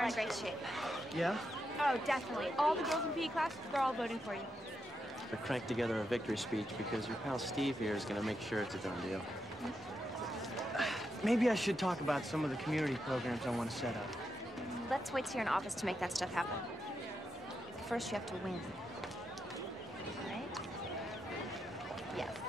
you're in great shape. Yeah? Oh, definitely. All the girls in PE class, they're all voting for you. I cranked together a victory speech because your pal Steve here is gonna make sure it's a done deal. Maybe I should talk about some of the community programs I want to set up. Let's wait till you're in office to make that stuff happen. First, you have to win. Right? Yes.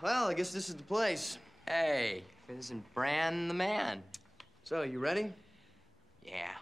Well, I guess this is the place. Hey, isn't Bran the man? So, you ready? Yeah.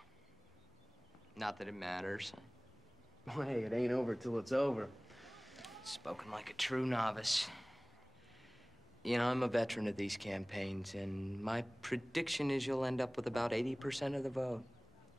Not that it matters. Well, hey, it ain't over till it's over. Spoken like a true novice. You know, I'm a veteran of these campaigns, and my prediction is you'll end up with about 80% of the vote.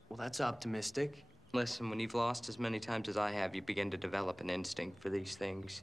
Well, that's optimistic. Listen, when you've lost as many times as I have, you begin to develop an instinct for these things.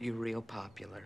You're real popular.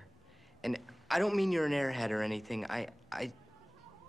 And I don't mean you're an airhead or anything. I, I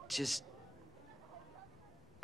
just...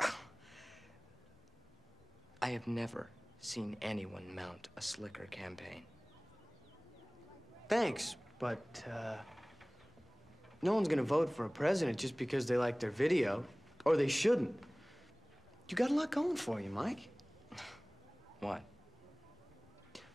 I have never seen anyone mount a slicker campaign. Thanks, but, uh, no one's gonna vote for a president just because they like their video. Or they shouldn't. You got a lot going for you, Mike. What?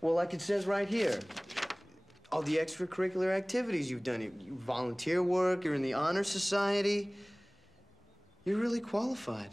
Well, like it says right here, all the extracurricular activities you've done, you, you volunteer work, you're in the honor society. You're really qualified.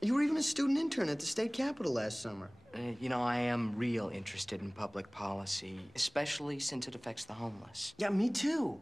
You were even a student intern at the state capitol last summer. Uh, you know, I am real interested in public policy, especially since it affects the homeless. Yeah, me too.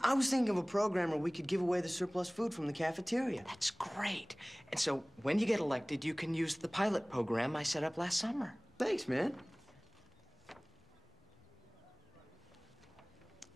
I was thinking of a program where we could give away the surplus food from the cafeteria. That's great. And so when you get elected, you can use the pilot program I set up last summer. Thanks, man.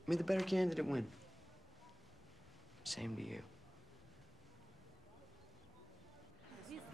May the better candidate win. Same to you.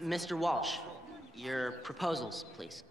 Mr. Walsh, your proposals, please.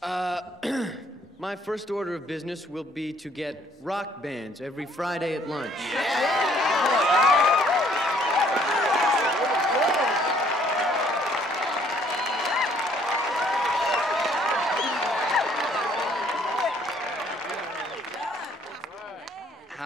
Uh, my first order of business will be to get rock bands every Friday at lunch.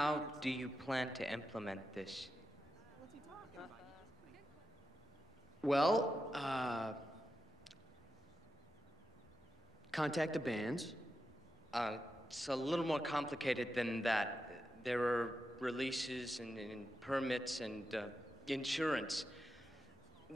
How do you plan to implement this? Well, uh, contact the bands. Uh, it's a little more complicated than that. There are releases and, and permits and uh, insurance.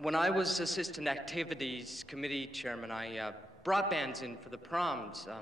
When I was Assistant Activities Committee Chairman, I uh, brought bands in for the proms. Uh,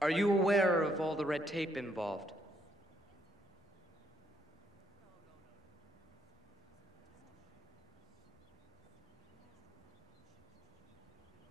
are you aware of all the red tape involved?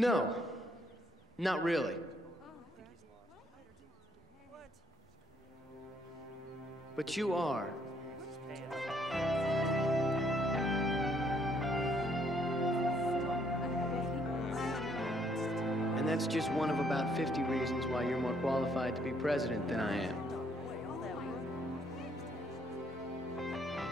No, not really. But you are. And that's just one of about 50 reasons why you're more qualified to be president than I am.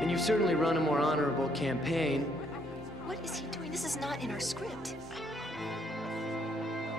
And you've certainly run a more honorable campaign. What is he doing? This is not in our script.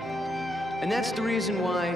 And that's the reason why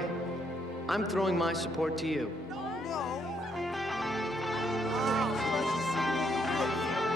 I'm throwing my support to you.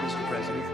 Mr. President.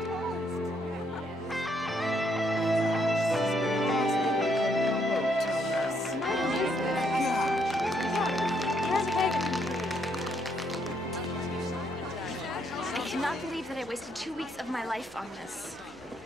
I cannot believe that I wasted two weeks of my life on this.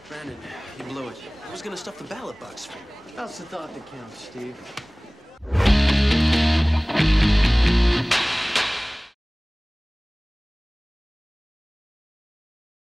Brandon, you blew it. I was gonna stuff the ballot box for you. That's the thought that counts, Steve.